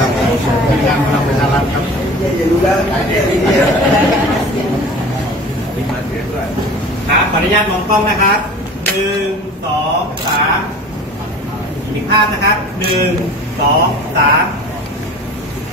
การพลังประชารัฐครับครับขออนุญาตมองกล้องนะครับหนึ่งสองสามอีกภาพนะครับหนึ่งสองสาม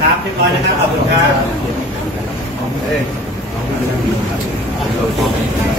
ครับเรียบร้อยนะครับขอบคุณครับ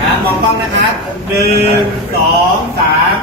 ครับมองกล้องนะครับหนึ่งสองสาม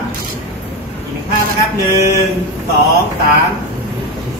อีกหนึ่งภาพนะครับหนึ่งสองสาม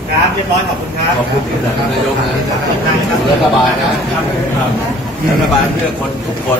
ครับเรียบร้อยขอบคุณครับขอบคุณที่นายกขอบคุณครับรัฐบาลนะรัฐบาลเพื่อคนทุกคน